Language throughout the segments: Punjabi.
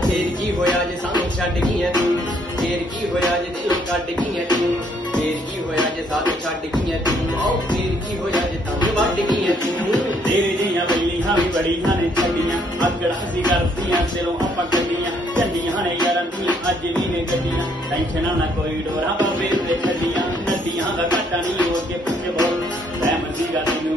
ਫੇਰ ਕੀ ਹੋਇਆ ਜੇ ਸਾਨੂੰ ਛੱਡ ਗਈਆਂ ਤੂੰ? ਫੇਰ ਕੀ ਹੋਇਆ ਜੇ ਦਿਲੋਂ ਕੱਢ ਗਈਆਂ ਤੂੰ? ਫੇਰ ਕੀ ਹੋਇਆ ਜੇ ਸਾਨੂੰ ਛੱਡ ਗਈਆਂ ਤੂੰ? ਆਓ ਫੇਰ ਕੀ ਹੋਇਆ ਜੇ ਤੰਗ ਵੱਢ ਗਈਆਂ ਤੂੰ? ਤੇਰੇ ਜੀਆਂ ਬਲੀਆਂ ਵੀ ਬੜੀਆਂ ਨੇ ਛੱਡੀਆਂ। ਆਕੜਾਂ ਸੀ ਕਰਦੀਆਂ ਦਿਲੋਂ ਆਪਾਂ ਕੱਢੀਆਂ। ਚੰਡੀਆਂ ਨੇ ਯਾਰਾਂ ਦੀਆਂ ਅੱਜ ਵੀ ਨੇ ਗੱਡੀਆਂ। ਟੈਨਸ਼ਨਾਂ ਨਾ ਕੋਈ ਡੋਰਾ ਬਾਬੇ ਤੇ ਛੱਡੀਆਂ। ਨੱਡੀਆਂ ਦਾ ਘਾਟਾ ਨਹੀਂ ਹੋ ਕੇ ਪਿੱਛੇ ਬੋਲ। ਰਹਿਮਤ ਦੀ ਗੱਲ ਨੂੰ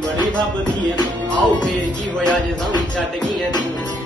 ਬੜੀ ਫੱਬਦੀ ਐ। ਆਓ ਫੇਰ ਕੀ ਹੋਇਆ ਜੇ ਸਾਨੂੰ ਛੱਡ ਗਈਆਂ ਤੂੰ?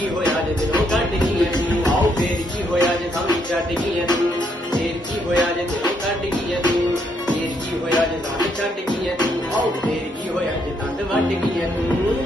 ਕੀ ਹੋਇਆ ਜੇ ਦਿਲੋਂ ਕੱਢ ਗਈਆਂ ਤੂੰ ਆਓ ਫੇਰ ਕੀ ਹੋਇਆ ਜੇ ਸਾਨੂੰ ਛੱਡ ਗਈਆਂ ਤੂੰ ਫੇਰ ਕੀ ਹੋਇਆ ਜੇ ਦਿਲੋਂ ਕੱਢ ਗਈਆਂ ਤੂੰ ਫੇਰ ਕੀ ਹੋਇਆ ਜੇ ਸਾਨੂੰ ਛੱਡ ਗਈਆਂ ਤੂੰ ਆਓ ਫੇਰ ਕੀ ਹੋਇਆ ਜੇ ਦੰਦ ਵੱਢ ਗਈਆਂ ਤੂੰ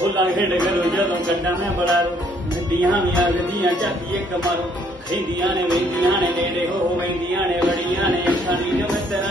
ਫੁੱਲਾਂ ਖੇਡ ਕਰੋ ਜਦੋਂ ਕੰਡਾ ਮੈਂ ਬੜਾ ਰੋ। ਨੱਡੀਆਂ ਵੀ ਆਗਦੀਆਂ ਝਾਤੀ ਇੱਕ ਮਾਰੋ। ਨੇ ਵੈਂਦੀਆਂ ਨੇ, ਨੇੜੇ ਹੋ ਵੈਂਦੀਆਂ ਨੇ ਬੜੀਆਂ ਨੇ। ਅੱਖਾਂ ਦੀ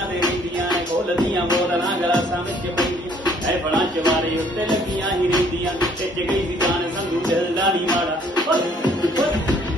ਦੇ ਵੈਂਦੀਆਂ ਨੇ ਖੋਲਦੀਆਂ ਬੋਤਲਾਂ, ਗਲਾਸਾਂ ਵਿੱਚ ਪੈਂਦੀਆਂ। ਐ ਫੜਾਂ ਚ ਉੱਤੇ ਲੱਗੀਆਂ ਹੀ ਰਹਿੰਦੀਆਂ। ਟਿੱਚ ਗਈ ਦੀ ਜਾਨ ਸੰਧੂ, ਦਿਲ ਦਾ ਨੀ ਮਾੜਾ।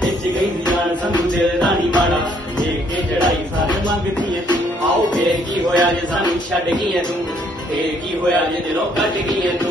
ਟਿੱਚ ਗਈ ਦੀ ਜਾਨ ਸੰਧੂ, ਦਿਲ ਦਾ ਨੀ ਮਾੜਾ। ਜੇ ਕੇ ਚੜਾਈ ਸਾਰੇ ਮੰਗਦੀ ਐ ਤੂੰ। ਆਓ ਫੇਰ ਕੀ ਹੋਇਆ ਜੇ ਸਾਨੂੰ ਛੱਡ ਗਈਆਂ ਤੂੰ? ਫੇਰ ਕੀ ਹੋਇਆ ਜੇ ਦਿਲੋਂ ਕੱਢ ਗਈਆਂ ਤੂੰ?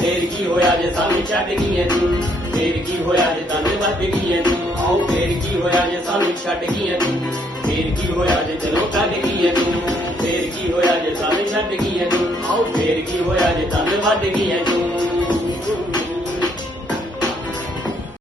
ਫੇਰ ਕੀ ਹੋਇਆ ਜੇ ਸਾਨੂੰ ਛੱਡ ਗਈਆਂ ਤੂੰ ਫੇਰ ਕੀ ਹੋਇਆ ਜੇ ਦੰਦ ਵੱਢ ਗਈਆਂ ਤੂੰ ਆਓ ਫੇਰ ਕੀ ਹੋਇਆ ਜੇ ਸਾਨੂੰ ਛੱਡ ਗਈਆਂ ਤੂੰ ਫੇਰ ਕੀ ਹੋਇਆ ਜੇ ਚਲੋ ਕੱਢ ਗਈਆਂ ਤੂੰ ਫੇਰ ਕੀ ਹੋਇਆ ਜੇ ਸਾਨੂੰ ਛੱਡ ਗਈਆਂ ਤੂੰ ਆਓ ਫੇਰ ਕੀ ਹੋਇਆ ਜੇ ਦੰਦ ਵੱਢ ਗਈਆਂ ਤੂੰ